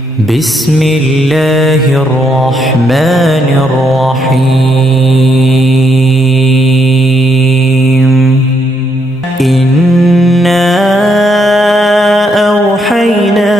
بسم الله الرحمن الرحيم. إنا أوحينا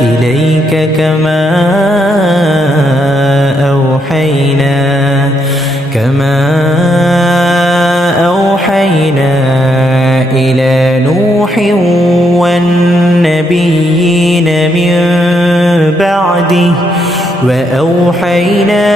إليك كما أوحينا كما أوحينا إلى نوح والنبيين من بعده وأوحينا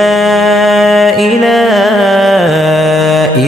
إلى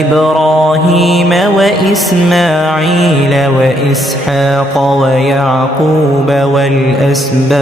إبراهيم وإسماعيل وإسحاق ويعقوب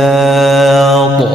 والأسباط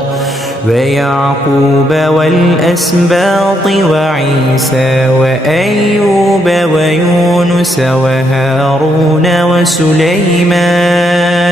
ويعقوب والأسباط وعيسى وأيوب ويونس وهارون وسليمان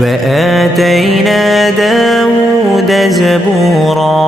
وآتينا داود زبورا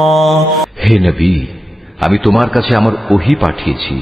হে নবী আমি তোমার কাছে আমার ওহি পাঠিয়েছি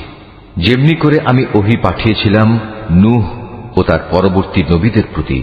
যেমনি করে আমি ওহি পাঠিয়েছিলাম নূহ ও তার পরবর্তী নবীদের প্রতি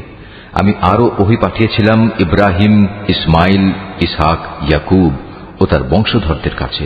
আমি আরো ওহি পাঠিয়েছিলাম ইব্রাহিম ইসমাইল ইসহাক ইয়াকুব ও তার বংশধরদের কাছে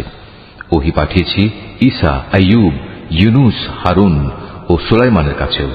ওহি পাঠিয়েছি ঈসা আইয়ুব ইউনুস হারুন ও সুলাইমানের কাছেও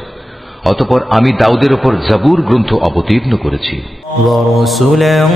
অতপর আমি দাউদের ওপর জাবুর গ্রন্থ অবতীর্ণ করেছি ورسلا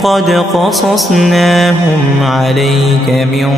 قد قصصناهم عليك من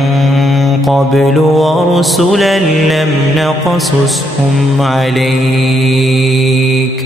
قبل ورسلا لم نقصصهم عليك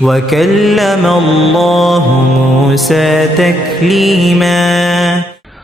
وكلم الله موسى تكليما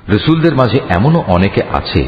রসুলদের মাঝে এমনও অনেকে আছে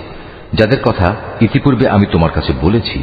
যাদের কথা ইতিপূর্বে আমি তোমার কাছে বলেছি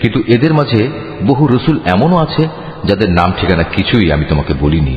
কিন্তু এদের মাঝে বহু রসুল এমনও আছে যাদের নাম ঠিকানা কিছুই আমি তোমাকে বলিনি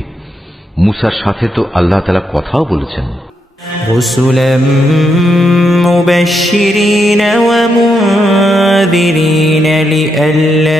মুসার সাথে তো আল্লাহ তালা কথাও বলেছেন رسلا مبشرين ومنذرين لئلا يكون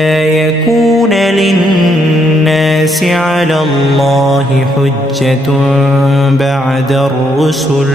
للناس على الله حجة بعد الرسل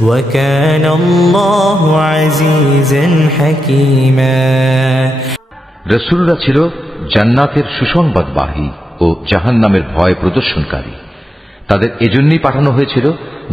وكان الله عزيزا حكيما রসুলরা ছিল জান্নাতের সুসংবাদবাহী ও জাহান নামের ভয় প্রদর্শনকারী তাদের এজন্যই পাঠানো হয়েছিল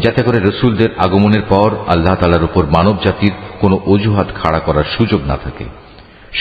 যাতে করে রসুলদের আগমনের পর আল্লাহ তালার উপর মানব জাতির কোনো অজুহাত খাড়া করার সুযোগ না থাকে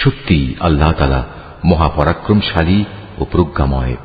সত্যি আল্লাহ তালা মহাপরাক্রমশালী ও প্রজ্ঞাময়